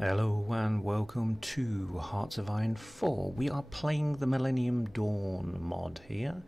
Hello and welcome to Hearts of Iron 4. We are playing the Millennium Dawn mod here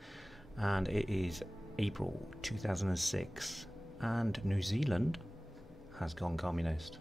and it is April 2006 and New Zealand has gone communist.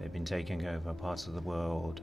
They've been taking over parts of the world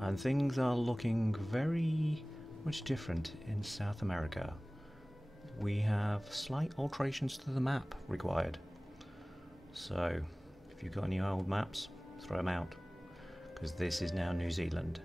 and things are looking very much different in South America. We have slight alterations to the map required. So if you've got any old maps, throw them out because this is now New Zealand.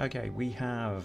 Okay, we have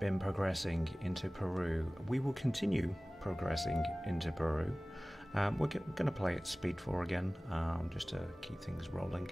been progressing into Peru. We will continue progressing into Peru. Um, we're going to play at speed 4 again, um, just to keep things rolling.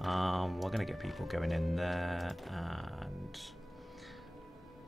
Um, we're going to get people going in there, and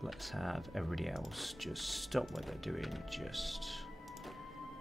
let's have everybody else just stop what they're doing, just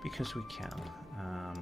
because we can. Um,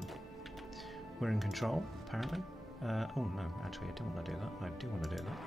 we're in control, apparently. Uh, oh no, actually I don't want to do that. I do want to do that.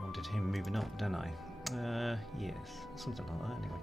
I wanted him moving up, didn't I? Uh, yes, something like that anyway.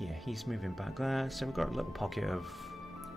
Yeah, he's moving back there. So we've got a little pocket of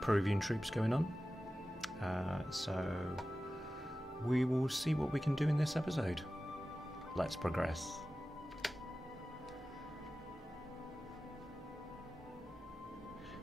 Peruvian troops going on. Uh, so we will see what we can do in this episode. Let's progress.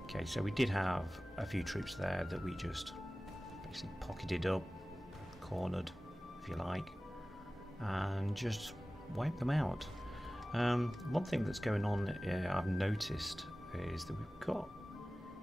Okay, so we did have a few troops there that we just basically pocketed up, cornered, if you like, and just wipe them out. Um, one thing that's going on, uh, I've noticed, is that we've got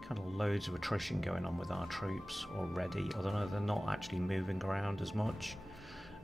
kind of loads of attrition going on with our troops already, although they're not actually moving around as much.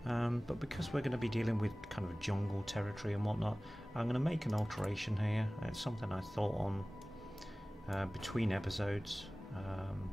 Um, but because we're going to be dealing with kind of jungle territory and whatnot, I'm going to make an alteration here. It's something I thought on uh, between episodes. Um,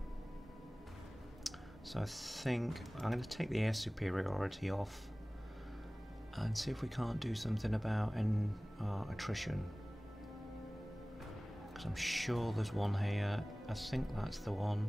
so I think I'm going to take the air superiority off and see if we can't do something about uh, attrition. Because I'm sure there's one here. I think that's the one.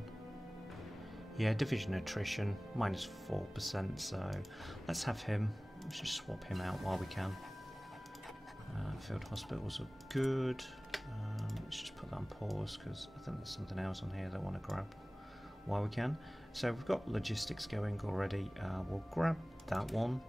Yeah, division attrition, minus 4%, so let's have him. Let's just swap him out while we can. Uh, field hospitals are good. Um, let's just put that on pause because I think there's something else on here that I want to grab while we can. So we've got logistics going already. Uh, we'll grab that one.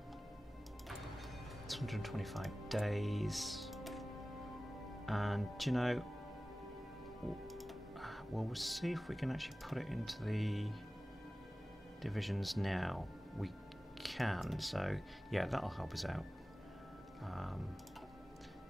It's 125 days. And, you know, well, we'll see if we can actually put it into the divisions now. We can, so yeah, that'll help us out. Um,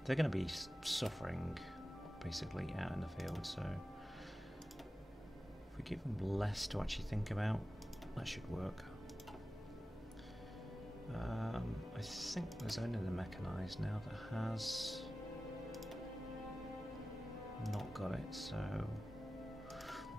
they're going to be suffering, basically, out in the field, so... If we give them less to actually think about, that should work. Um, I think there's only the mechanised now that has not got it, so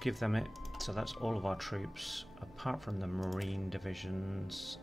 give them it. So that's all of our troops, apart from the marine divisions.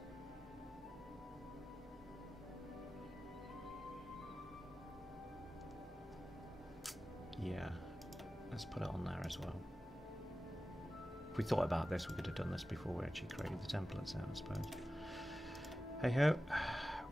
Yeah, let's put it on there as well. If we thought about this, we could have done this before we actually created the templates out, I suppose. Hey ho,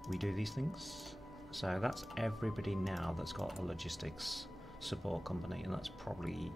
we do these things. So that's everybody now that's got a logistics support company, and that's probably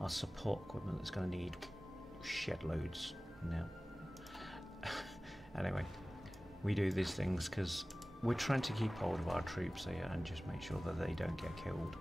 our support equipment that's going to need shed loads now. anyway, we do these things because we're trying to keep hold of our troops here and just make sure that they don't get killed.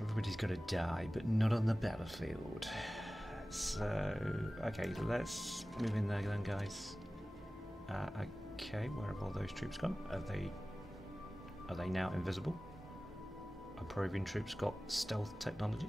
Everybody's got to die, but not on the battlefield. So, okay, let's move in there then, guys. Uh, okay, where have all those troops gone? Are they are they now invisible? Are Peruvian troops got stealth technology?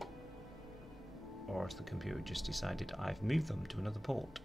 Or has the computer just decided I've moved them to another port?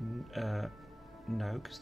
N uh, no, because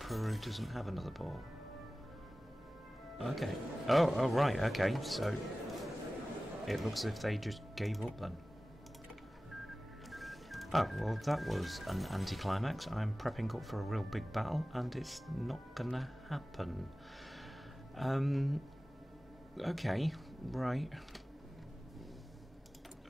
Peru doesn't have another port. Okay. Oh, oh, right, okay, so it looks as if they just gave up then. Oh, well that was an anticlimax. I'm prepping up for a real big battle and it's not gonna happen. Um, okay, right.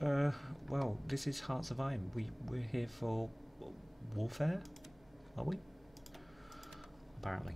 Uh, well, this is Hearts of Iron. We, we're here for warfare, are we? Apparently.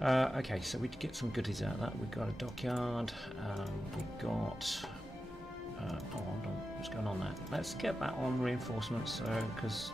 Uh, okay, so we get some goodies out of that. We've got a dockyard, um, we got... Uh, Uh, oh, hold on. What's going on there? Let's get that on reinforcements, because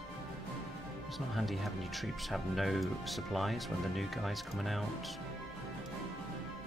it's not handy having your troops have no supplies when the new guys coming out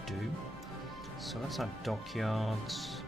do. So let's have dockyards.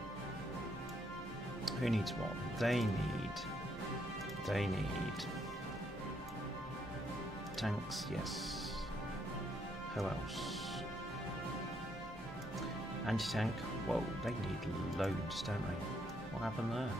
Who needs what? They need. They need. Tanks, yes. Who else? Anti-tank. Whoa, they need loads, don't they? What happened there?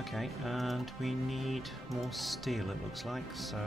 Okay, and we need more steel it looks like, so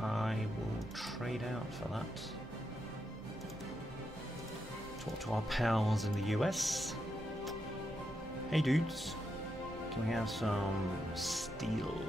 I will trade out for that. Talk to our pals in the US. Hey dudes, can we have some steel?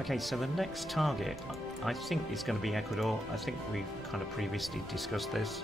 Okay, so the next target, I think is going to be Ecuador. I think we've kind of previously discussed this.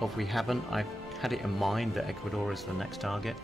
Or if we haven't, I've had it in mind that Ecuador is the next target.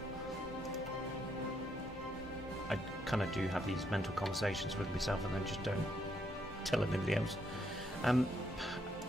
I kind of do have these mental conversations with myself and then just don't tell anybody else. Um,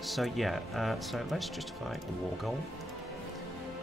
so yeah, uh, so let's justify a war goal.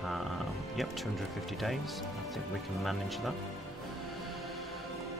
Um, yep, 250 days. I think we can manage that.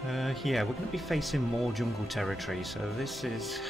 Uh, yeah, we're going to be facing more jungle territory, so this is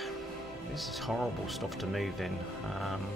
this is horrible stuff to move in. Um,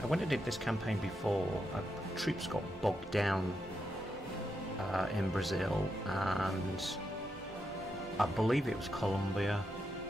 I went and did this campaign before. Uh, troops got bogged down uh, in Brazil, and I believe it was Colombia,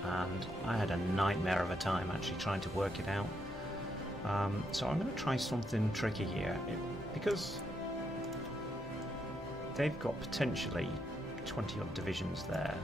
and I had a nightmare of a time actually trying to work it out. Um, so I'm going to try something tricky here, it, because they've got potentially 20 odd divisions there.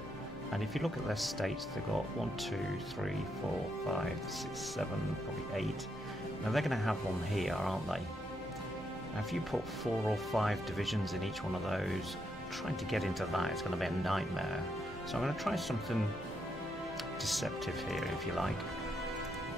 And if you look at their states, they've got 1, 2, 3, 4, 5, 6, 7, probably 8. Now they're going to have one here, aren't they? Now if you put 4 or 5 divisions in each one of those, trying to get into that is going to be a nightmare. So I'm going to try something deceptive here, if you like.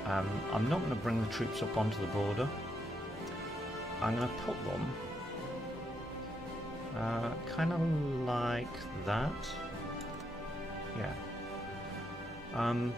Um, I'm not going to bring the troops up onto the border. I'm going to put them uh, kind of like that. Yeah. Um,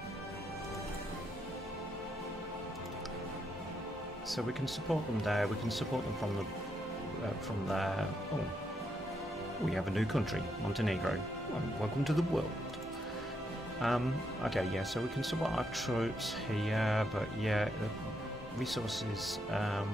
so we can support them there. We can support them from the uh, from there. Oh, we have a new country, Montenegro. Welcome to the world. Um, okay, yeah. So we can support our troops here, but yeah, resources um,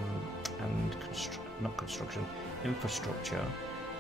and constru not construction, infrastructure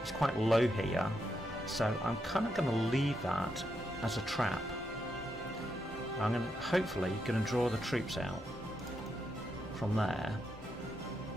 it's quite low here, so I'm kind of going to leave that as a trap. I'm going to, hopefully going to draw the troops out from there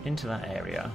into that area.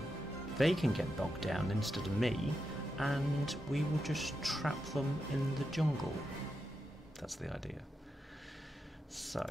They can get bogged down instead of me, and we will just trap them in the jungle. That's the idea. So,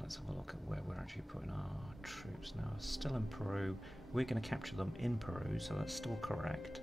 let's have a look at where we're actually putting our troops now. Still in Peru. We're going to capture them in Peru, so that's still correct.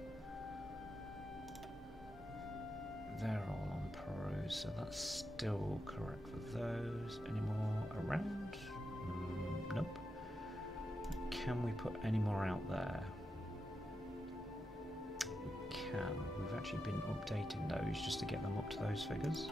They're all on Peru, so that's still correct for those. Any more around? Mm, nope. Can we put any more out there? We can. We've actually been updating those just to get them up to those figures.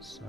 So,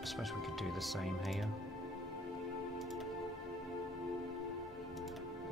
I suppose we could do the same here.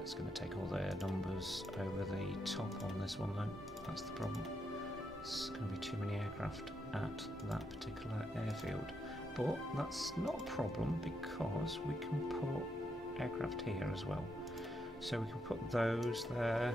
It's going to take all their numbers over the top on this one though. That's the problem. It's going to be too many aircraft at that particular airfield. But that's not a problem because we can put aircraft here as well. So we can put those there.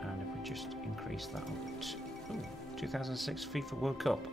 And if we just increase that up to ooh, 2006 FIFA World Cup.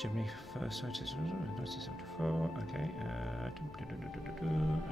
Germany first 1974. Okay. Uh,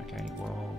okay. Well,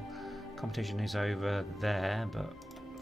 competition is over there, but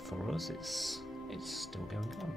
for us, it's it's still going on.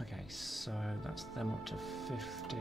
Okay, so that's them up to 50.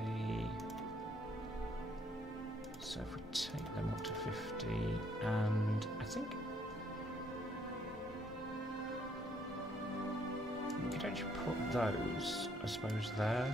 So if we take them up to 50, and I think those, I suppose, there.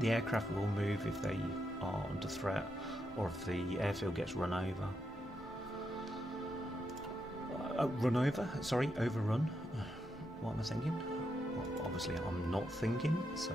The aircraft will move if they are under threat or if the airfield gets run over. Uh, run over? Sorry, overrun. What am I thinking? Well, obviously, I'm not thinking, so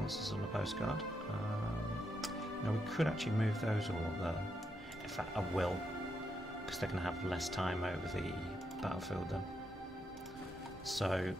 answers on the postcard. Um, now we could actually move those all there. In fact, I will, because they're going to have less time over the battlefield then. So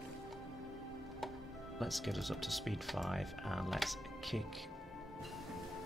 let's get us up to speed 5 and let's kick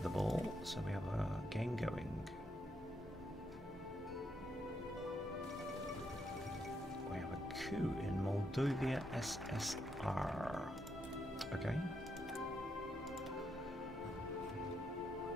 the ball so we have a game going. We have a coup in Moldova SSR. Okay.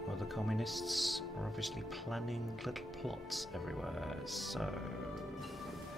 Well, the communists are obviously planning little plots everywhere, so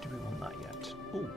do we want that yet? Oh,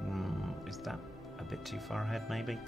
mm, is that a bit too far ahead, maybe?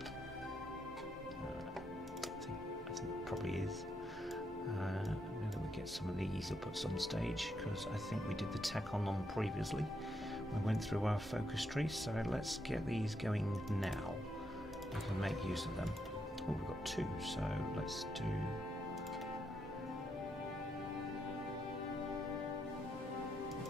Uh, I think I think probably is. Uh, maybe we get some of these up at some stage because I think we did the tech on them previously. We went through our focus tree, so let's get these going now. We can make use of them. Oh, we've got two, so let's do.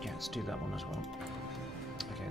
Yeah, let's do that one as well.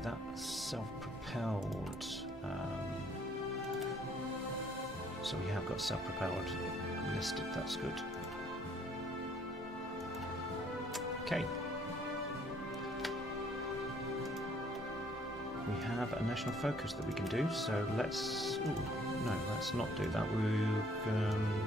That self-propelled. Um, so we have got self-propelled listed. That's good. Okay. We have a national focus that we can do, so let's... Ooh, no, let's not do that. We um.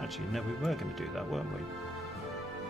Actually, no, we were going to do that, weren't we?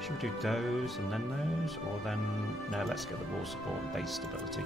Should we do those and then those? Or then... No, let's get the wall support and base stability.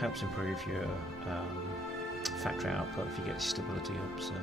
Helps improve your um, factory output if you get stability up, so...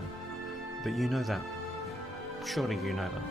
But you know that. Surely you know that.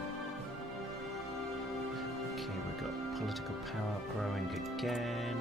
Okay, we've got political power growing again.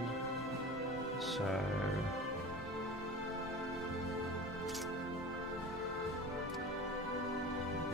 So...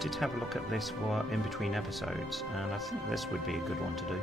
Did have a look at this in between episodes, and I think this would be a good one to do.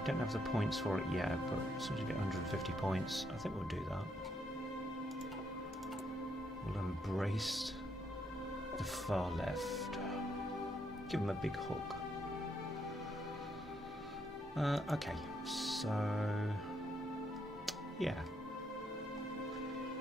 I Don't have the points for it yet, but as soon as you get 150 points, I think we'll do that. We'll embrace the far left. Give him a big hook. Uh, okay, so yeah,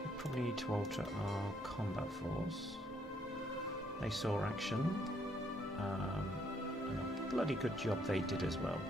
we probably need to alter our combat force. They saw action. Um, bloody good job they did as well.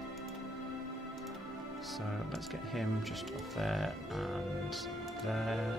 So let's get him just off there and there.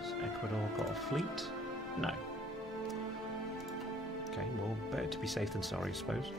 Has Ecuador got a fleet? No. Okay, well, better to be safe than sorry, I suppose.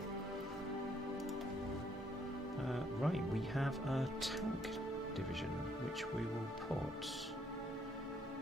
Uh, right, we have a tank division, which we will put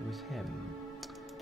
with him.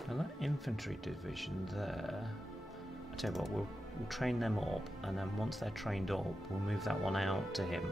And that infantry division there, I tell you what, we'll, we'll train them up, and then once they're trained up, we'll move that one out to him.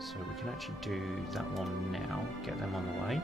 So we can actually do that one now, get them on the way.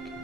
Okay.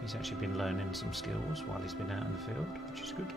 He's actually been learning some skills while he's been out in the field, which is good.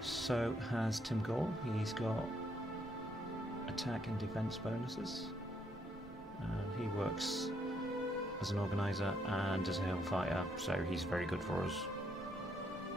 So has Tim Gore, he's got attack and defense bonuses. And he works as an organizer and as a hill fighter, so he's very good for us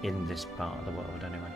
in this part of the world anyway.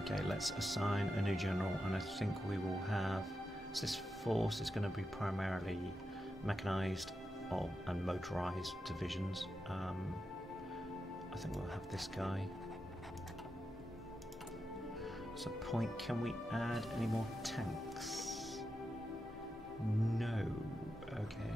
Okay, let's assign a new general, and I think we will have. So this force is going to be primarily mechanized or, and motorized divisions. Um, I think we'll have this guy. So, point, can we add any more tanks? No. Okay.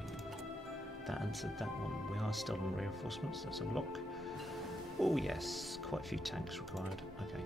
That answered that one. We are still on reinforcements. That's a look. Oh, yes. Quite a few tanks required. Okay.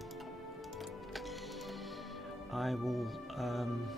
I will um,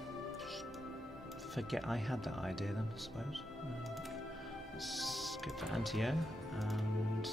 forget I had that idea then, I suppose. Uh, let's get for anti-air and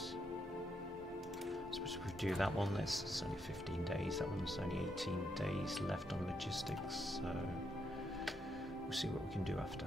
suppose if we do that one, this it's only 15 days. That one's only 18 days left on logistics, so we'll see what we can do after.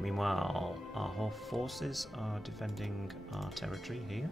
Meanwhile, our whole forces are defending our territory here.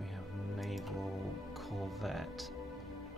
We have naval corvette,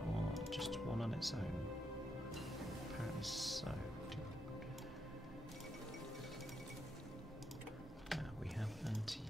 or just one on its own. Apparently so. We have anti.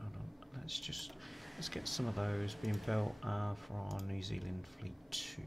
Hold on. Let's just let's get some of those being built uh, for our New Zealand fleet too.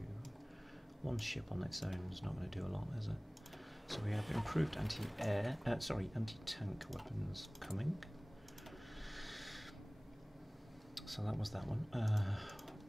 One ship on its own is not going to do a lot, is it? So we have improved anti-air, uh, sorry, anti-tank weapons coming. So that was that one. Uh,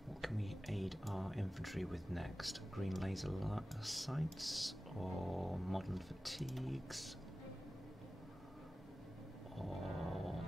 what can we aid our infantry with next? Green laser sights or modern fatigues? Or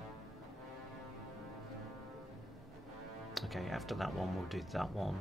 okay, after that one we'll do that one.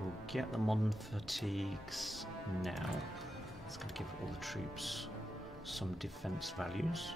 We'll get the modern fatigues now. It's going to give all the troops some defense values.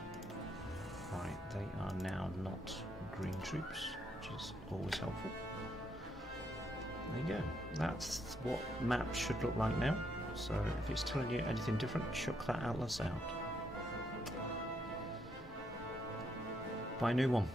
Right, they are now not green troops, which is always helpful. There you go. That's what maps should look like now. So if it's telling you anything different, chuck that atlas out. Buy a new one.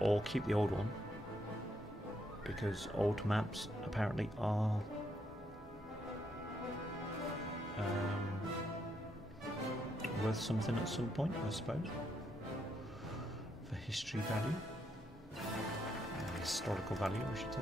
Or keep the old one. Because old maps apparently are um, worth something at some point, I suppose. For history value historical value, I should say.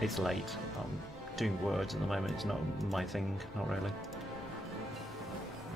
It's late. I'm doing words at the moment. It's not my thing, not really.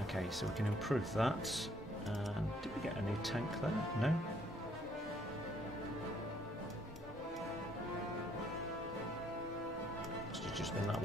Okay, so we can improve that. And did we get a new tank there? No?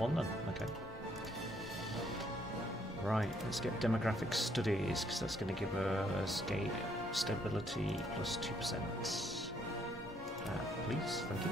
One then. Okay. Right, let's get demographic studies because that's going to give us gate stability plus 2% please. Thank you.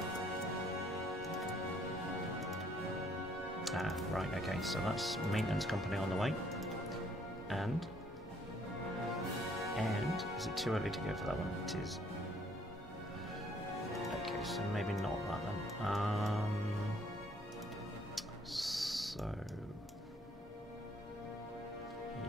Ah, right, okay, so that's maintenance company on the way. And... And... Is it too early to go for that one? It is. Okay, so maybe not that then. Um... So...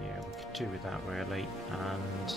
Yeah, we could do with that really, and...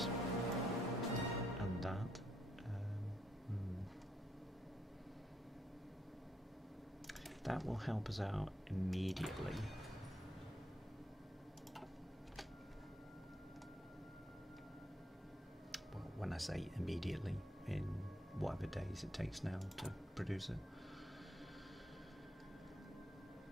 And that. Um, hmm. That will help us out immediately. Well, when I say immediately, in whatever days it takes now to produce it.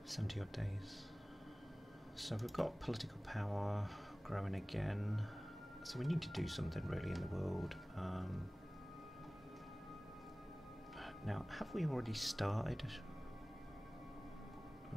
70 odd days. So we've got political power growing again. So we need to do something really in the world. Um, now, have we already started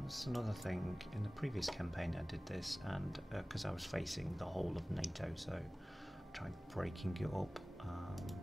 that's another thing. In the previous campaign I did this, and because uh, I was facing the whole of NATO, so I tried breaking it up. Um,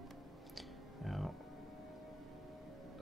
now,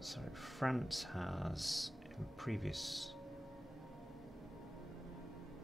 so France has, in previous,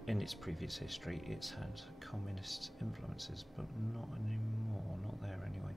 in its previous history, it's had communist influences, but not anymore, not there anyway.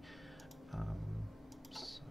Um, so,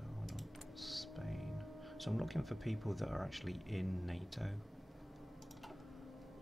Spain. So I'm looking for people that are actually in NATO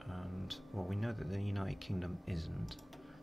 and well we know that the United Kingdom isn't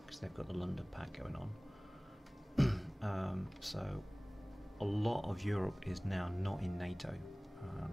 because they've got the London Pact going on um, so a lot of Europe is now not in NATO um,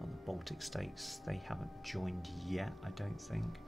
well, the Baltic states they haven't joined yet I don't think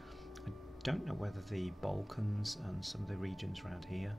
don't know whether the Balkans and some of the regions around here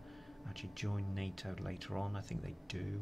actually join NATO later on I think they do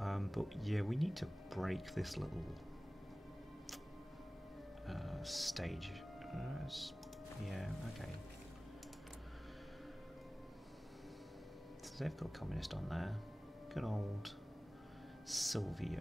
um, but yeah we need to break this little uh, stage yeah, okay. So they've got communist on there. Good old Silvio.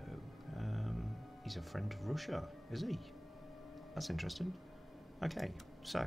Um, he's a friend of Russia, is he? That's interesting. Okay, so.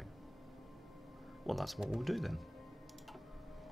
Well, that's what we'll do then.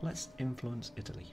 Let's influence Italy.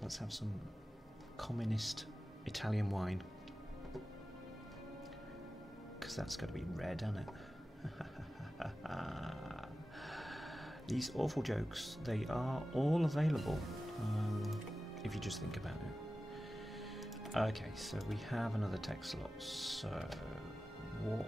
Let's have some communist Italian wine because that's got to be red, isn't it? These awful jokes, they are all available um, if you just think about it. Okay, so we have another tech slot. So, what?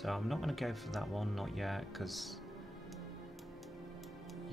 So I'm not going to go for that one, not yet, because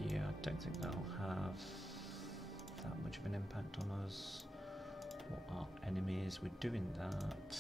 yeah, I don't think that'll have that much of an impact on us what our enemies. We're doing that.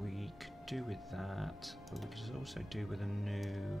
We could do with that, but we could also do with a new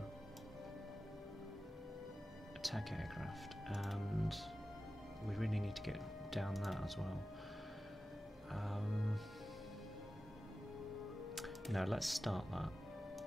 attack aircraft, and we really need to get down that as well. Um, no, let's start that.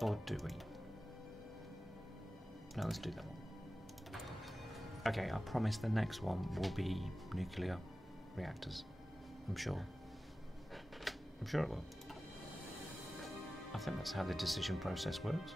Or do we? No, let's do that one. Okay, I promise the next one will be nuclear reactors. I'm sure. I'm sure it will. I think that's how the decision process works.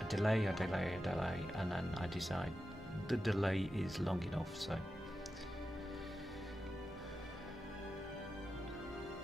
A delay, a delay, a delay, and then I decide the delay is long enough, so.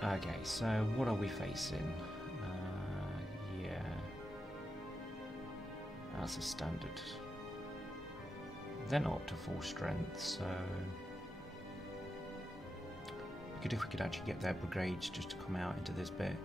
Okay, so what are we facing? Uh, yeah. That's a standard. They're not up to full strength, so good if we could actually get their brigades just to come out into this bit,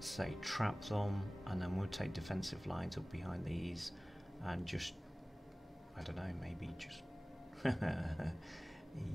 say trap them, and then we'll take defensive lines up behind these and just, I don't know, maybe just,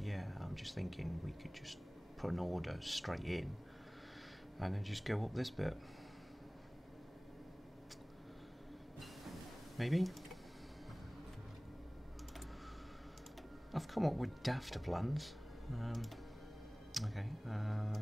yeah, I'm just thinking we could just put an order straight in and then just go up this bit. Maybe? I've come up with dafter plans. Um, Okay, uh,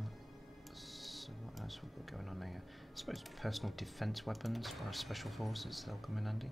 so what else we've got going on here? I suppose personal defense weapons for our special forces, they'll come in handy.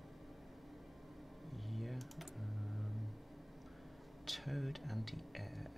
Yeah. Um, Towed anti-air.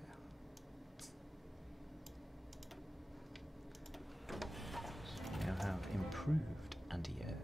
So we now have improved anti-air.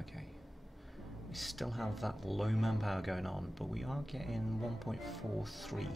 Okay. We still have that low manpower going on, but we are getting 1.43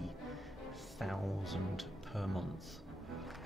thousand per month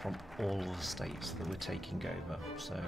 from all the states that we're taking over. So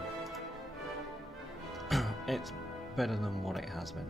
it's better than what it has been.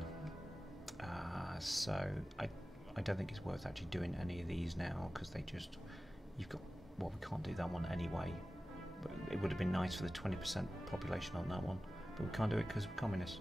Uh, so I I don't think it's worth actually doing any of these now because they just you've got well we can't do that one anyway. It would have been nice for the 20% population on that one, but we can't do it because we're communists.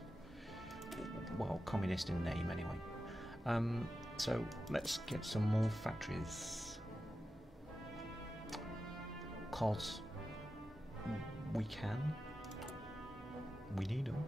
Well, communist in name anyway. Um, so let's get some more factories because we can. We need them.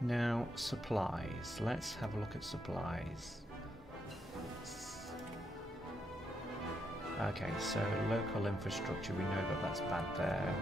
Now, supplies. Let's have a look at supplies. Okay, so local infrastructure, we know that that's bad there.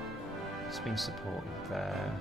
It's been supported there.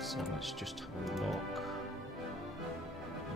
So let's just have a look.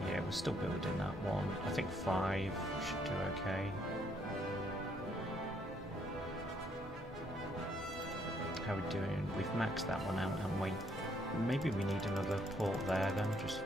Yeah, we're still building that one. I think five should do okay. How are we doing? We've maxed that one out, haven't we? Maybe we need another port there then, just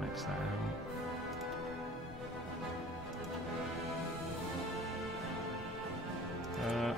max that out.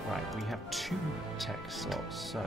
Right, we have two tech slots, so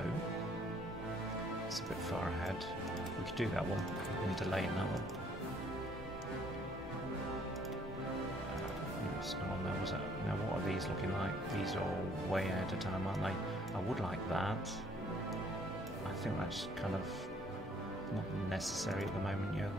it's a bit far ahead. We could do that one and delay in that one. was it? Now what are these looking like? These are all way ahead of time, aren't they? I would like that. I think that's kind of not necessary at the moment, yeah.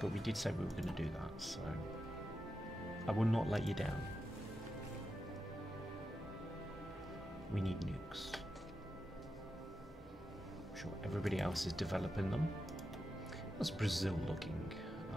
But we did say we were going to do that, so I will not let you down. We need nukes I'm sure everybody else is developing them. What's Brazil looking?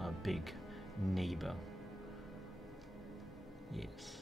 Our big neighbour. Yes.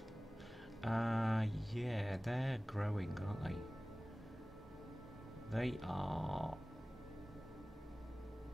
Uh, yeah, they're growing, aren't they? They are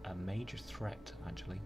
a major threat, actually.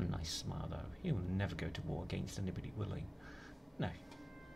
A nice smile, though. He'll never go to war against anybody, will he? No,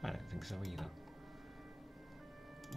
I don't think so either.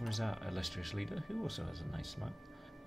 Where's our illustrious leader, who also has a nice smile?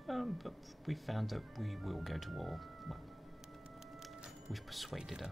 Um, but we found that we will go to war. Well, we've persuaded her.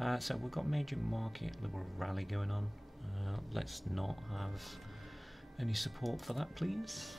Uh, so we've got major market liberal rally going on. Uh, let's not have any support for that, please.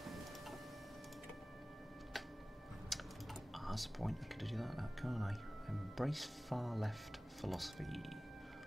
Ah, that's the point. I could do that, can't I? Embrace far left philosophy.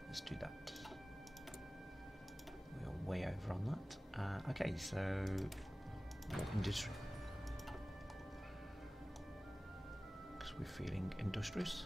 Let's do that. We're way over on that Uh, okay, so industry. Because we're feeling industrious.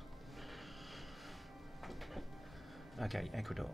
Okay, Ecuador.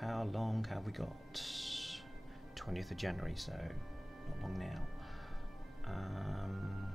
How long have we got? 20th of January, so not long now. Um,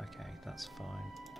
okay, that's fine.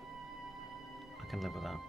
Can live with that.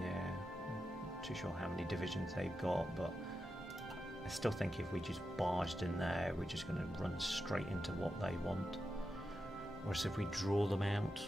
Yeah, not too sure how many divisions they've got, but I still think if we just barged in there, we're just going to run straight into what they want. Whereas if we draw them out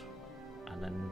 and then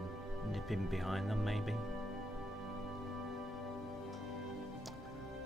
nip in behind them, maybe.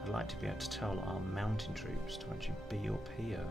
I'd like to be able to tell our mountain troops to actually be up here.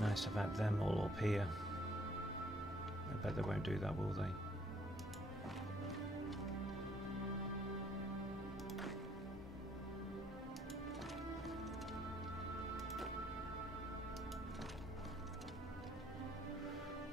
Nice to have them all up here. I bet they won't do that, will they?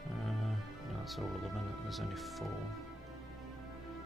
Uh, that's all of them, and there's only four.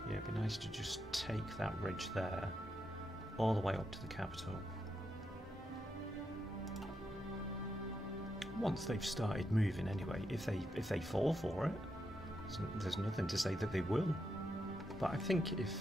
Yeah, it'd be nice to just take that ridge there all the way up to the capital. Once they've started moving anyway, if they if they fall for it, there's, nothing to say that they will. But I think if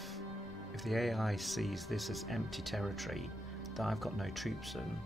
if the AI sees this as empty territory that I've got no troops in,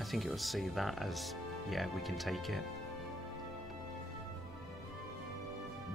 I think it will see that as yeah, we can take it.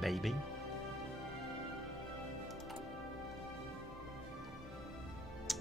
Maybe.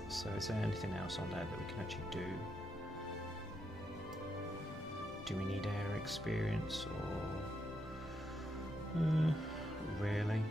So is there anything else on there that we can actually do? Do we need air experience or... Uh, really?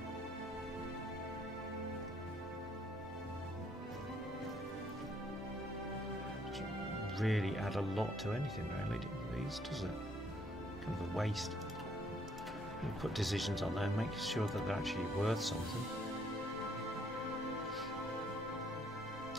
Really add a lot to anything really, these, does it? Kind of a waste. You put decisions on there make sure that they're actually worth something.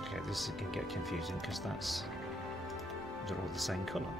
Okay, this is going to get confusing because that's they're all the same colour.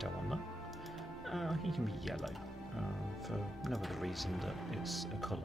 I don't want that. Uh, he can be yellow uh, for no other reason that it's a colour.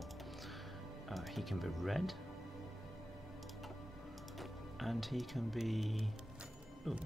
Uh, he can be red, and he can be ooh,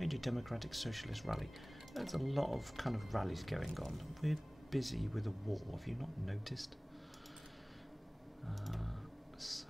Major Democratic Socialist Rally. There's a lot of kind of rallies going on. We're busy with a war. Have you not noticed? Uh, so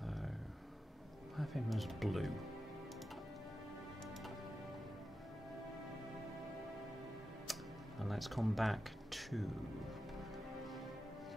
have him as blue. And let's come back to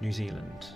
New Zealand.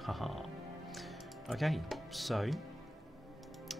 Haha. Okay, so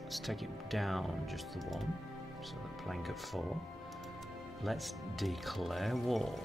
let's take it down just the one. So the plank of four. Let's declare war.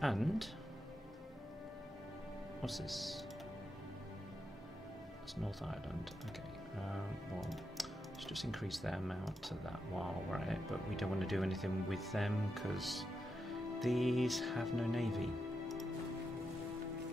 And what's this? It's North Ireland. Okay. Um, well, let's just increase their amount to that while we're at it. But we don't want to do anything with them because these have no navy.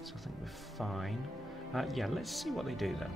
So I think we're fine. Uh, yeah, let's see what they do then.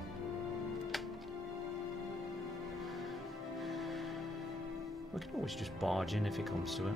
We can always just barge in if it comes to it.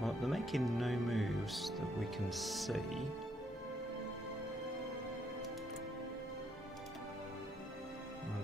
Well, they're making no moves that we can see.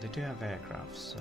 They do have aircraft, so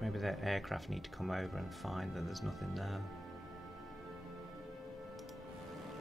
maybe their aircraft need to come over and find that there's nothing there.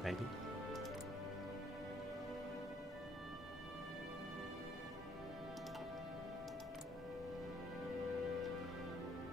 Maybe.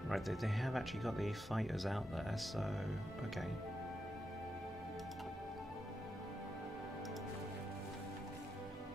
Right, they, they have actually got the fighters out there, so okay.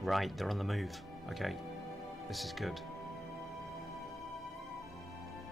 Right, they're on the move. Okay, this is good.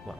Well,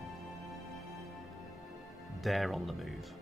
they're on the move.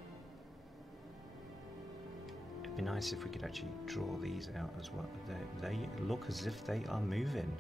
It'd be nice if we could actually draw these out as well. They, they look as if they are moving.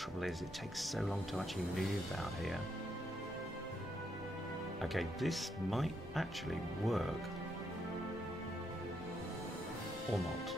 trouble is it takes so long to actually move out here. Okay, this might actually work or not.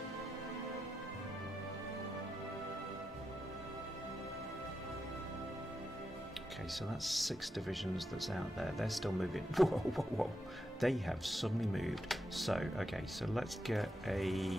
Okay, so that's six divisions that's out there. They're still moving. Whoa, whoa, whoa. They have suddenly moved. So, okay, so let's get a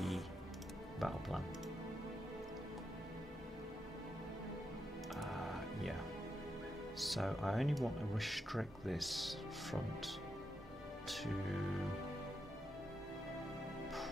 battle plan. Uh, yeah. So I only want to restrict this front to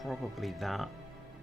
probably that.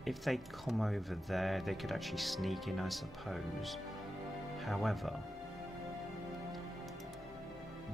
If they come over there, they could actually sneak in, I suppose. However,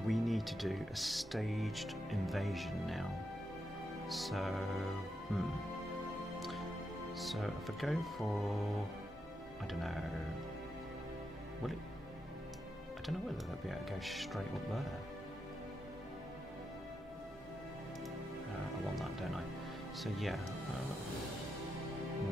we need to do a staged invasion now. So, hmm. So if I go for, I don't know, will it, I don't know whether they'll be able to go straight up there. So yeah, uh,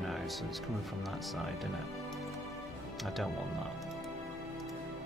no, so it's coming from that side, isn't it? I don't want that.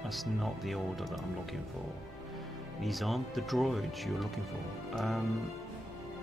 That's not the order that I'm looking for. These aren't the droids you're looking for. Um,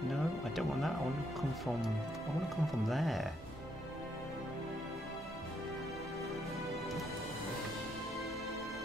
no, I don't want that. I want to come from. I want to come from there.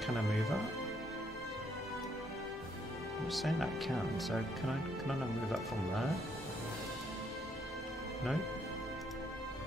Can I move that? I'm saying that I can. So can I? Can I not move that from there? No.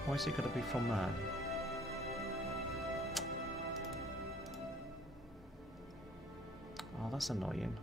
Why is it going to be from that? Oh, that's annoying.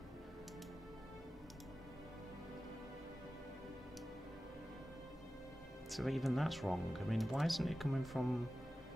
So even that's wrong. I mean, why isn't it coming from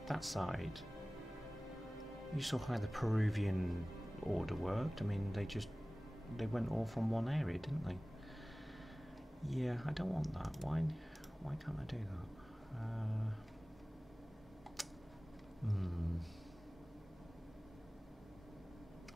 that side? You saw how the Peruvian order worked. I mean, they just they went all from one area, didn't they? Yeah, I don't want that. Why? Why can't I do that? Uh, hmm.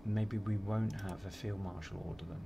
Maybe we won't have a field marshal order then.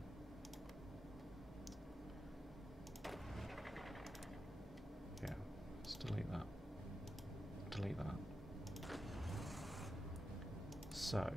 Yeah, let's delete that. Delete that. So,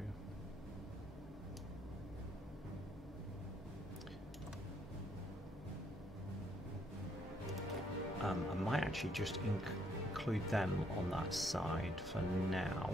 um, I might actually just include them on that side for now.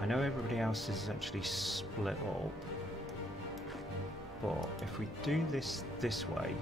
I know everybody else is actually split up, but if we do this this way,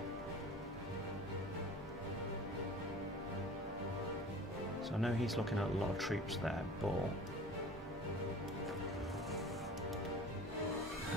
so I know he's looking at a lot of troops there, but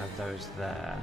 add those there.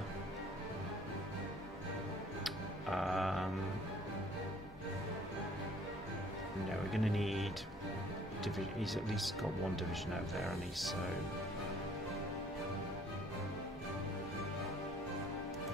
Division. He's at least got one division over there, and he's so.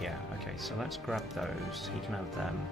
Yeah. Okay. So let's grab those. He can have them,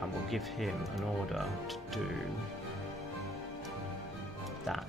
and we'll give him an order to do that.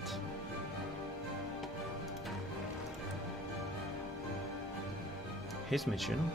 His mission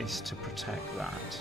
is to protect that.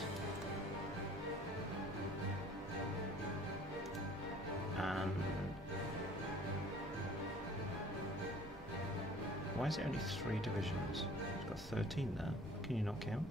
Is it only three divisions? It's got 13 there. Can you not count?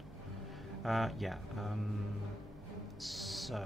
Uh, yeah. Um, so,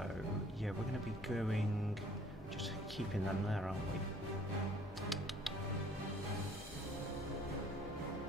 yeah, we're going to be going, just keeping them there, aren't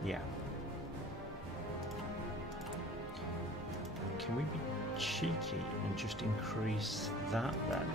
we? Yeah. Can we be cheeky and just increase that then?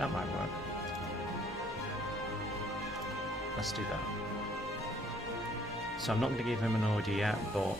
That might work. Let's do that. So I'm not going to give him an order yet, but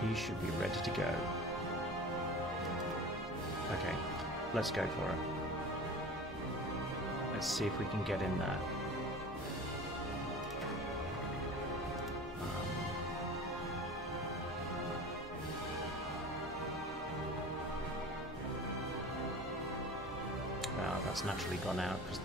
he should be ready to go. Okay, let's go for it. Let's see if we can get in there.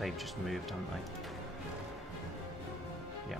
They've just moved, haven't they? Yeah.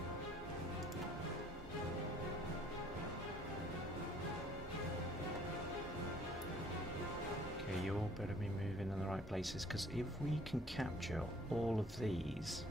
Okay, you all better be moving in the right places because if we can capture all of these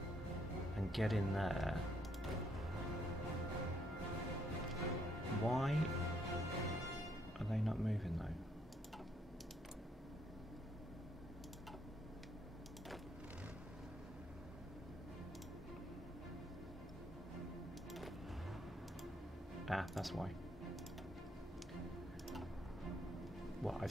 and get in there,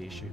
the issue.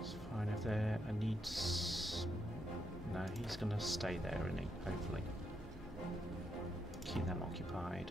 It's fine if there I need no, he's gonna stay there, isn't he? Hopefully. Keep them occupied.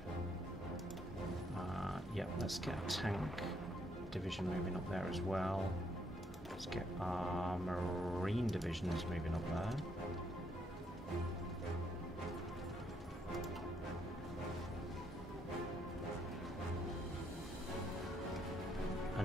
Uh, yeah, let's get a tank division moving up there as well. Let's get our marine divisions moving up there.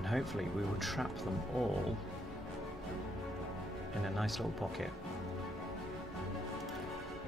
And hopefully we will trap them all in a nice little pocket.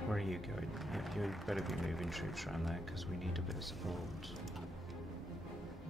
Where are you going? You better be moving troops around there because we need a bit of support.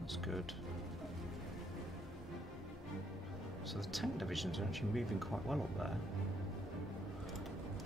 That's good. So the tank divisions are actually moving quite well up there.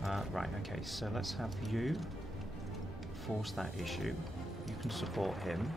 Uh, right, okay, so let's have you force that issue. You can support him.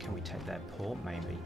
Can we take that port, maybe?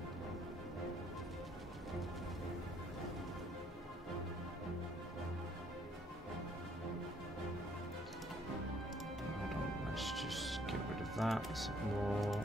Let's just get rid of that, some more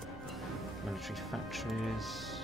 military factories.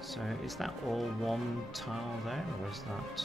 So is that all one tile there, or is that...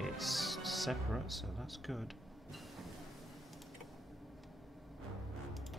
It's separate, so that's good.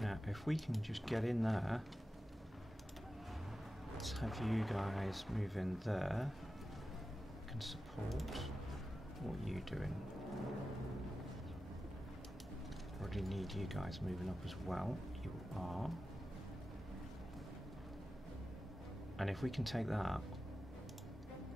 Now, if we can just get in there, let's have you guys move in there. Can support. What you doing? Already need you guys moving up as well. You are. And if we can take that...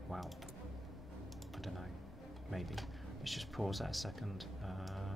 Wow. I don't know. Maybe. Let's just pause that a second. Uh,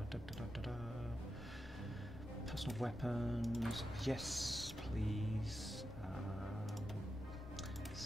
da, da, da, Personal weapons. Yes, please. Um,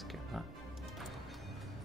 get that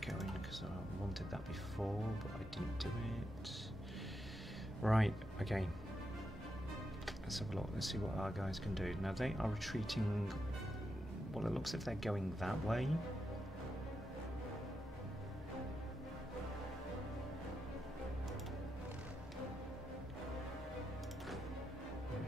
going because I wanted that before, but I didn't do it. Right, okay. Let's have a look. Let's see what our guys can do. Now they are retreating. Well, it looks like they're going that way.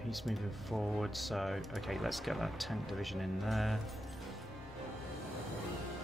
He's moving forward, so okay, let's get that tank division in there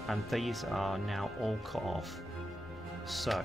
and these are now all cut off. So,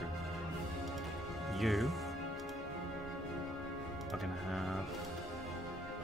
you are going to have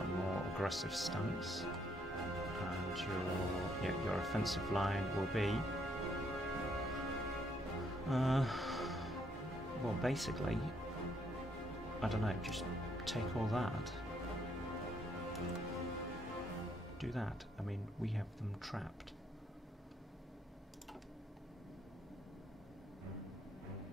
a more aggressive stance, and your yeah, your offensive line will be uh, well, basically, I don't know, just take all that. Do that. I mean, we have them trapped.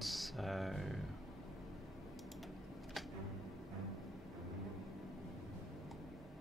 So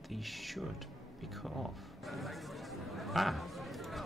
these should be cut off. Ah,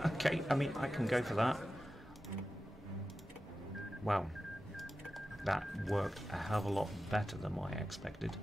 okay. I mean, I can go for that. Wow, that worked a hell of a lot better than I expected.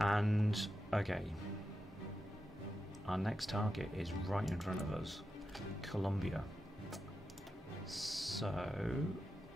And okay, our next target is right in front of us, Colombia. So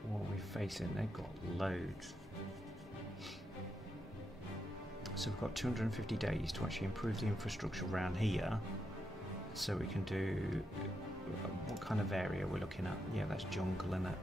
what are we facing? They've got loads. So we've got 250 days to actually improve the infrastructure around here. So we can do... Uh, what kind of area we're looking at? Yeah, that's jungle, in it?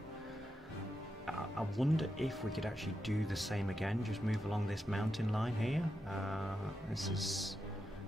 I wonder if we could actually do the same again, just move along this mountain line here. Uh, this is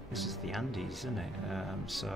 this is the Andes, isn't it? Um, so,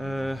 uh,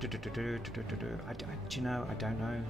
do, do, do, do, do, do, do. I, do you know? I don't know.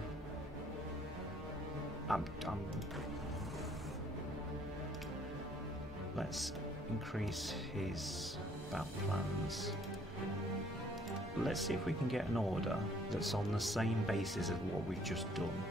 I'm, I'm. Let's increase his battle plans. Let's see if we can get an order that's on the same basis as what we've just done.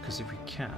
Because if we can,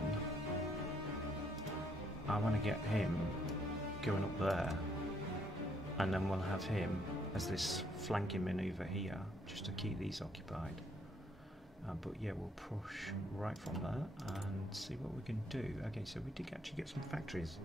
I want to get him going up there, and then we'll have him as this flanking maneuver here, just to keep these occupied. Uh, but yeah, we'll push right from there and see what we can do. Okay, so we did actually get some factories.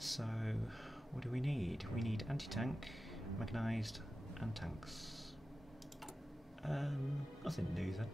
So, what do we need? We need anti-tank, mechanized, and tanks. Um, nothing new then.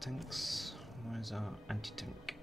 Tanks. Where's our anti-tank?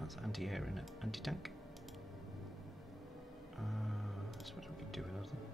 That's anti-air in it. Anti-tank. Uh, I suppose we could do another.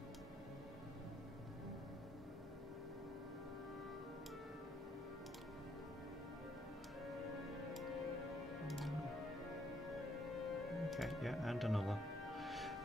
Okay, yeah, and another.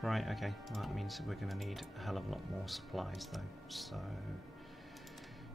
Right, okay, well, that means we're going to need a hell of a lot more supplies though. So,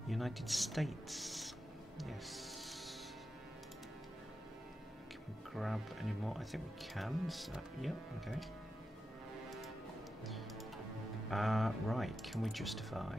United States. Yes. Can we grab any more? I think we can. So, yep, okay. Uh, right, can we justify?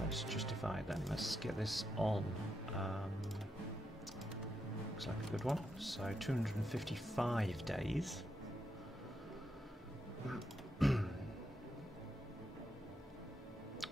Let's justify then. Let's get this on. Um, looks like a good one. So 255 days.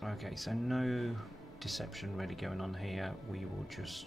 okay, so no deception really going on here. We will just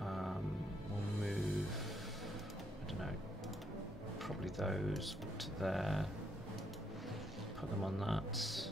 um, we'll move. I don't know. Probably those to there. Put them on that.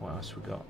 What else we got?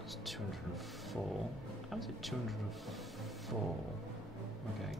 That's 204. How is it 204? Okay.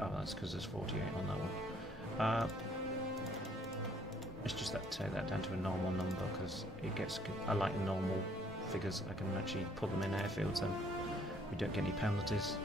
Oh, that's because there's 48 on that one. Uh, just that, take that down to a normal number because it gets. I like normal figures. I can actually put them in airfields and we don't get any penalties.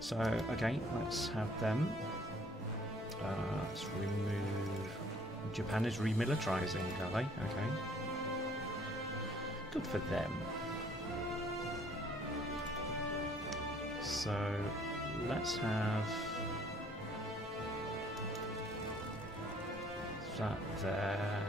So, okay, let's have them. Uh, let's remove. Japan is remilitarizing, are they? Okay. Good for them. So let's have that there.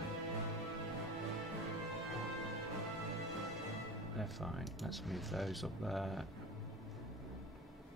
They're fine. Let's move those up there.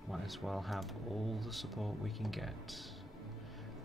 Might as well have all the support we can get.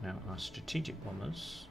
Now our strategic bombers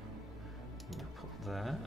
we'll put there.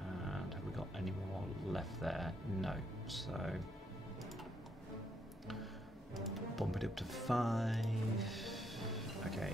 And have we got any more left there? No. So it up to five. Okay.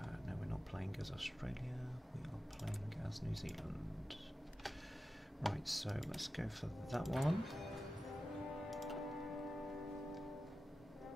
Uh, no, we're not playing as Australia. We are playing as New Zealand. Right, so let's go for that one.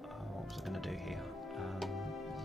Uh, what was I going to do here? Um,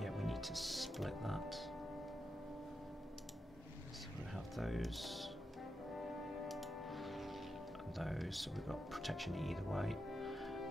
yeah, we need to split that. So we have those those, so we've got protection either way.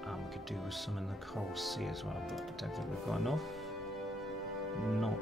Um, we could do with some in the Coral Sea as well, but I don't think we've got enough. Not,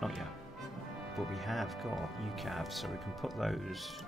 not yet. But we have got UCAV, so we can put those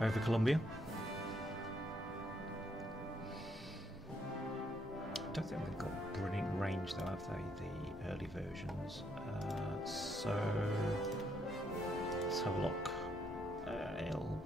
over Colombia. I don't think they've got brilliant range though, have they, the early versions? Uh, so, let's have a look. Uh, it'll,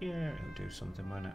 yeah, it'll do something, won't it?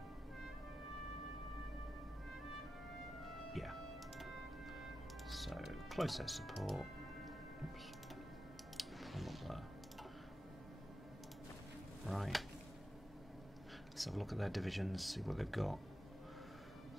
Air support. Oops. Pull up there. Right. Let's have a look at their divisions, see what they've got.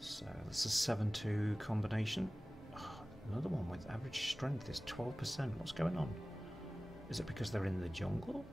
So this is 7-2 combination. Another one with average strength is 12%. What's going on? Is it because they're in the jungle?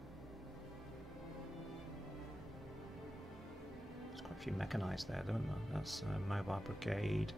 There's quite a few mechanized there, don't there? That's a mobile brigade.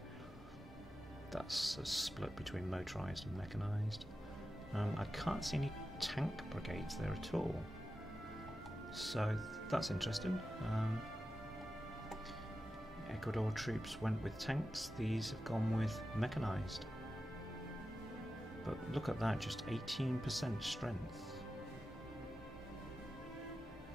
That's a split between motorized and mechanized. Um, I can't see any tank brigades there at all. So that's interesting. Um, Ecuador troops went with tanks, these have gone with mechanized. But look at that, just 18% strength.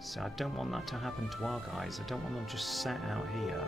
So I don't want that to happen to our guys, I don't want them just sat out here.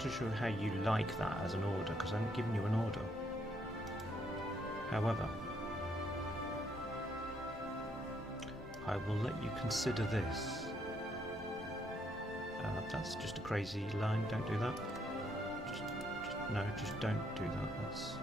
Not too sure how you like that as an order, because I haven't given you an order. However, I will let you consider this. Uh, that's just a crazy line, don't do that. Just, just, no, just don't do that. That's...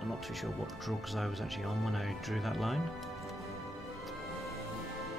I'm not too sure what drugs I was actually on when I drew that line.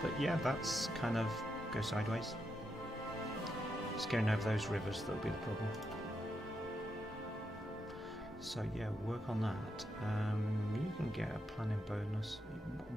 But yeah, that's kind of go sideways. Just going over those rivers that'll be the problem. So yeah, work on that. Um, you can get a planning bonus.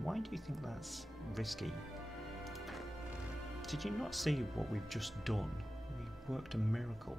Why do you think that's risky? Did you not see what we've just done? We worked a miracle.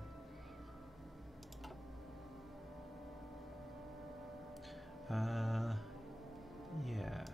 Uh, yeah.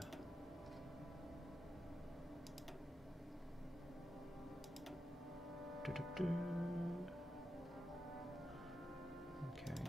Okay.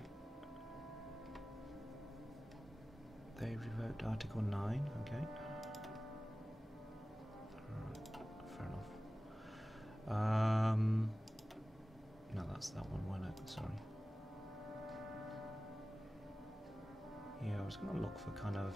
They revoked Article 9, okay. fair enough. Um, no, that's that one, wasn't it? Sorry. Yeah, I was going to look for kind of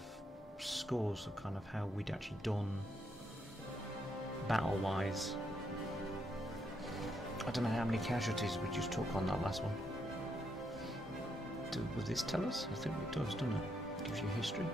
scores of kind of how we'd actually done battle-wise. I don't know how many casualties we just took on that last one. Do, will this tell us? I think it does, doesn't it? Gives you history.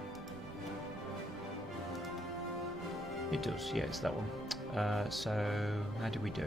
It does, yeah, it's that one. Uh, so, how did we do?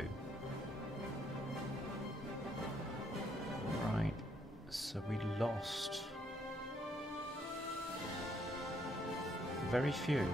Right, so we lost very few.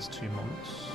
Last two months.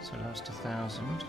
So lost a thousand.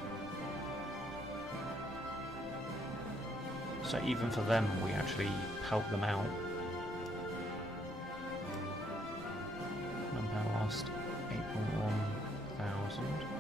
So even for them, we actually help them out. Manpower lost 8.1 thousand.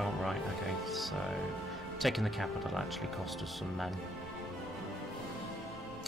Oh right, okay, so taking the capital actually cost us some men.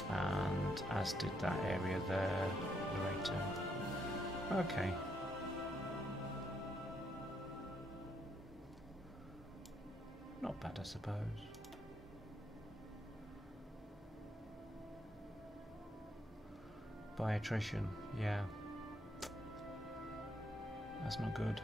And as did that area there, later. Um, okay. Not bad, I suppose. By attrition, yeah. That's not good.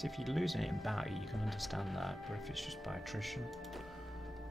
See, if you're losing it in battle, you can understand that, but if it's just by attrition,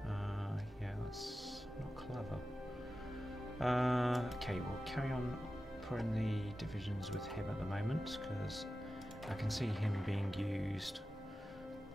uh, yeah, that's not clever. Uh, okay, we'll carry on putting the divisions with him at the moment because I can see him being used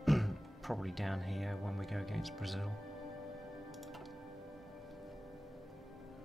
probably down here when we go against Brazil.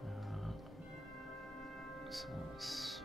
Uh, so that's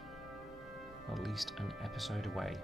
at least an episode away.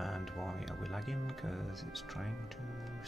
And why are we lagging? Because it's trying to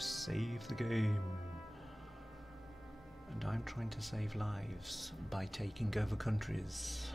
save the game. And I'm trying to save lives by taking over countries.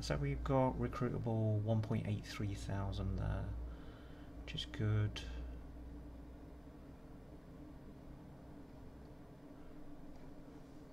So we've got recruitable 1.83 thousand there, which is good.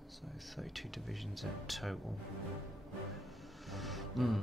So 32 divisions in total. Hmm.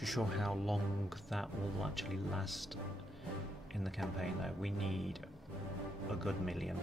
Too sure how long that will actually last in the campaign though. We need a good million.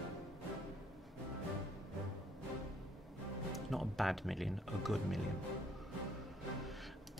Not a bad million, a good million.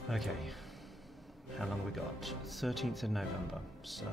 Okay. How long we got? 13th of November, so...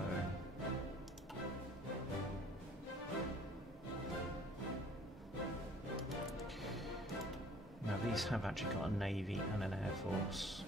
Now these have actually got a navy and an air force.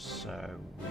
So we...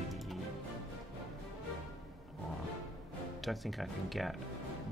Don't think I can get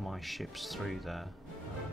my ships through there. Um,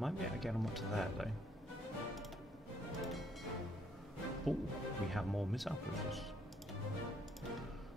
might be able to get them up to there though. Oh, we have more missile cruisers.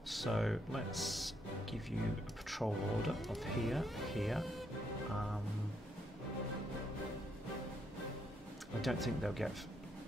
So let's give you a patrol order of here, here. Um, I don't think they'll get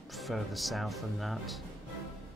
further south than that.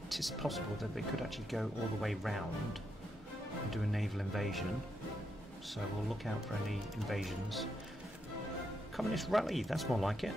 It is possible that they could actually go all the way round and do a naval invasion. So we'll look out for any invasions. Communist rally, that's more like it.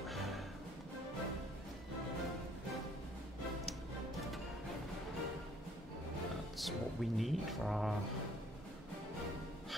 That's what we need for our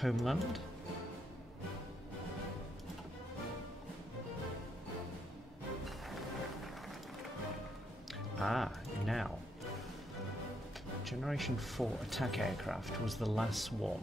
homeland. Generation 4 attack aircraft was the last one.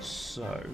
So...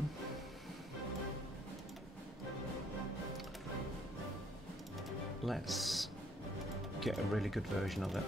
Let's get a really good version of it.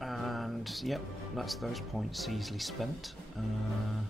And, yep, that's those points easily spent. Uh,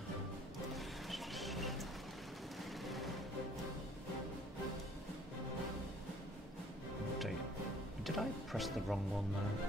wrong one there?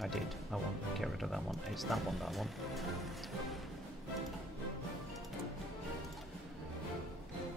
I did. I want to get rid of that one. It's that one that want.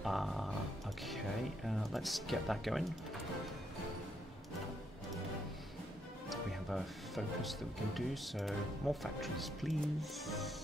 Ah, uh, okay. Uh, let's get that going. We have a focus that we can do, so more factories, please.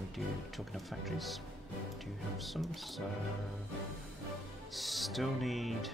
We do, talking of factories, we do have some, so still need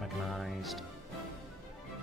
mechanized,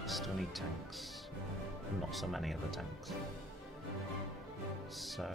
still need tanks, not so many other tanks. So,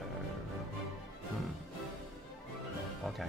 hmm. okay,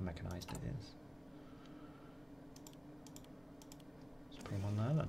mechanized it is. Let's put them on there then.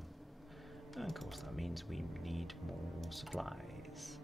And of course that means we need more supplies.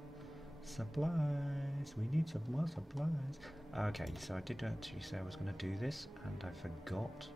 Supplies. We need some more supplies. Okay, so I did actually say I was going to do this, and I forgot.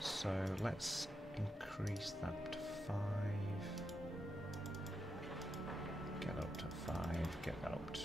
So let's increase that to five. Get up to five. Get that up to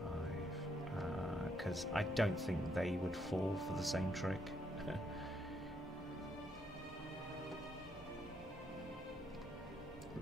five. Because uh, I don't think they would fall for the same trick. it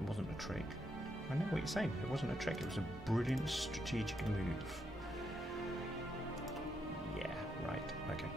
wasn't a trick. I know what you're saying. It wasn't a trick. It was a brilliant strategic move. Yeah, right. Okay.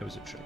It was a trick.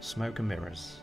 Smoke and mirrors.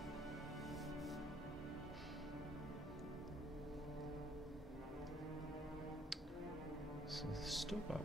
So there's still got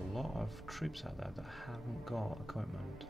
a lot of troops out there that haven't got equipment.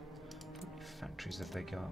How many factories have they got?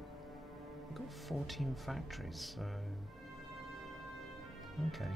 They've got 14 factories, so... Okay.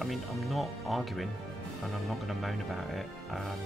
I mean, I'm not arguing, and I'm not going to moan about it, um,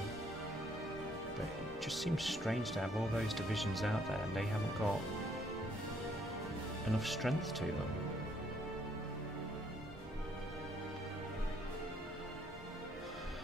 but it just seems strange to have all those divisions out there and they haven't got enough strength to them.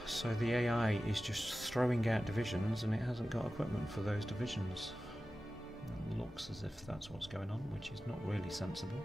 So the AI is just throwing out divisions and it hasn't got equipment for those divisions looks as if that's what's going on, which is not really sensible.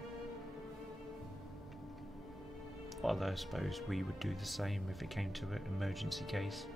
Although I suppose we would do the same if it came to an emergency case.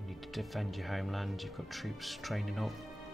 You need to defend your homeland, you've got troops training up,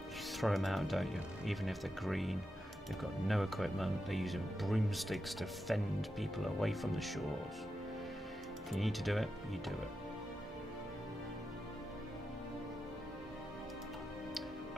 you throw them out, don't you? Even if they're green, they've got no equipment, they're using broomsticks to fend people away from the shores. If you need to do it, you do it.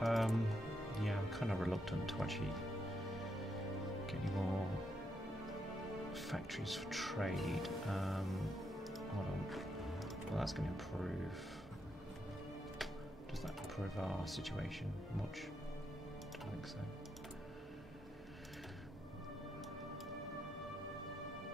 Um, yeah, I'm kind of reluctant to actually get any more factories for trade. Um, hold on. Well, that's going to improve. Does that improve our situation much? I don't think so.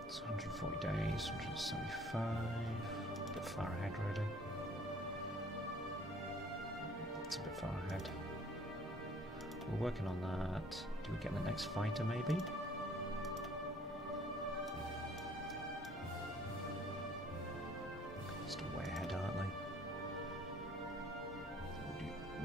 It's 140 days, 175. A bit far ahead, really. It's a bit far ahead. We're working on that. Do we get the next fighter maybe? Still way ahead, aren't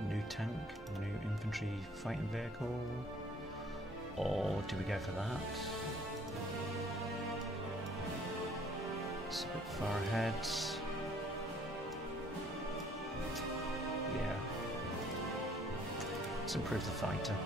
they? New tank, new infantry fighting vehicle. Or do we go for that? It's a bit far ahead. Improve the fighter.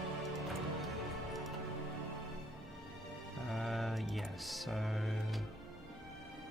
Uh, yes, so...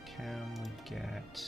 Can we get...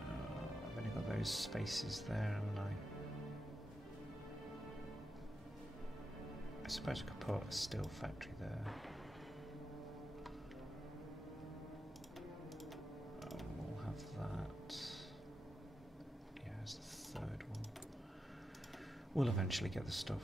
Uh, I've only got those spaces there, haven't I? I suppose I could put a steel factory there. We'll eventually get the stuff.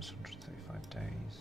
It's 135 days.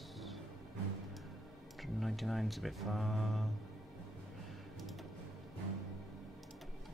199 is a bit far.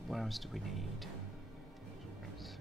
What else do we need?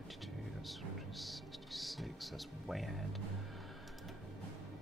32, that's 166, that's way ahead.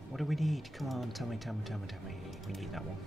What do we need? Come on, tell me, tell me, tell me, tell me. We need that one.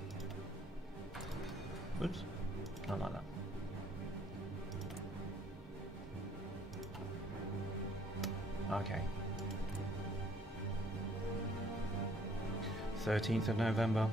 13th of November.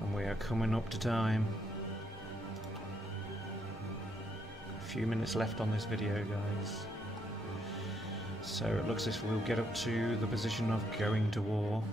And we are coming up to time. A few minutes left on this video, guys. So it looks as if we'll get up to the position of going to war,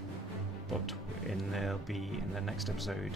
but in there'll be in the next episode.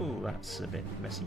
Oh, that's a bit messy.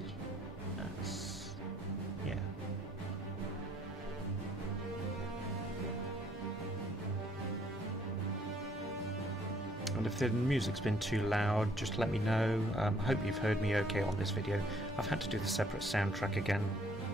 If the music's been too loud, just let me know. Um, I hope you've heard me okay on this video. I've had to do the separate soundtrack again,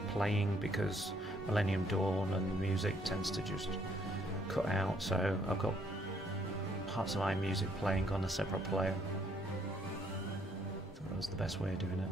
playing because Millennium Dawn and the music tends to just cut out, so I've got parts of my music playing on a separate player. Thought that was the best way of doing it.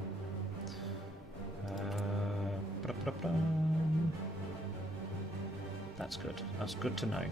Uh, That's good. That's good to know.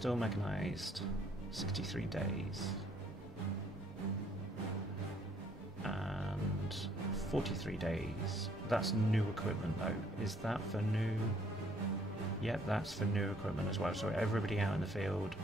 Still mechanized. 63 days. And 43 days. That's new equipment though. Is that for new? Yep, that's for new equipment as well. So everybody out in the field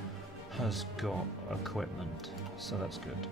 has got equipment. So that's good.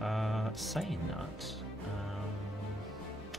Uh, saying that, um,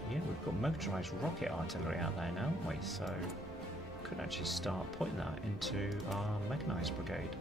yeah, we've got motorized rocket artillery out there now, haven't we? So could actually start putting that into our mechanized brigade.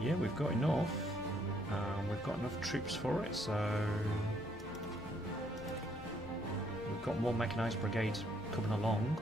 Yeah, we've got enough. Um, we've got enough troops for it, so we've got more mechanized brigades coming along.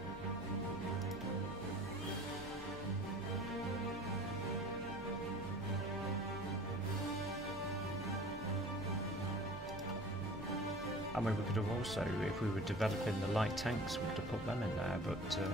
Could have also, if we were developing the light tanks, we could have put them in there, but uh,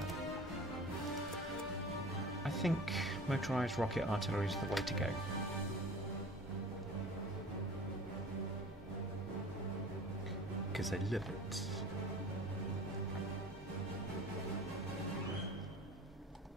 I think motorized rocket artillery is the way to go. Because I love it.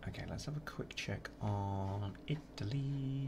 Okay, let's have a quick check on Italy.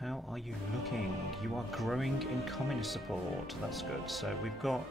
How are you looking? You are growing in communist support. That's good. So we've got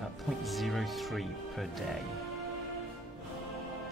uh, 0.03 per day.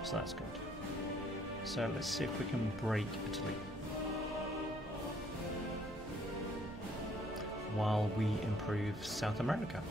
So that's good. So let's see if we can break Italy. While we improve South America.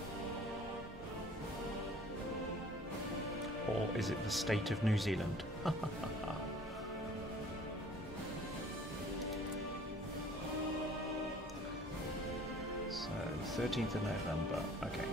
Or is it the state of New Zealand? 13th of November, okay.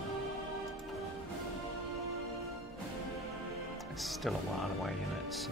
It's still a while away in it, so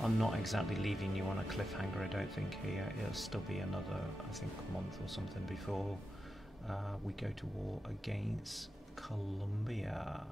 I'm not exactly leaving you on a cliffhanger, I don't think here. It'll still be another, I think, month or something before uh, we go to war against Colombia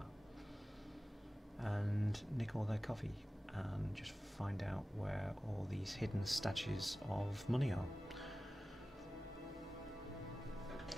and nick all their coffee and just find out where all these hidden stashes of money are.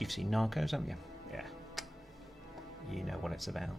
You've seen Narcos, haven't you? Yeah. You know what it's about.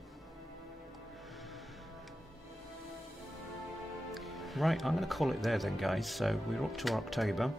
Right, I'm going to call it there then, guys. So we're up to October.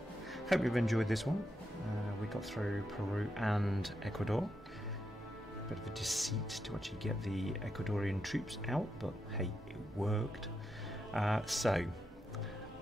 Hope you've enjoyed this one. Uh, we got through Peru and Ecuador. Bit of a deceit to actually get the Ecuadorian troops out, but hey, it worked. Uh, so,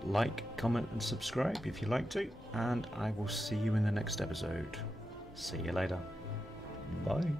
like, comment, and subscribe if you like to, and I will see you in the next episode. See you later. Bye.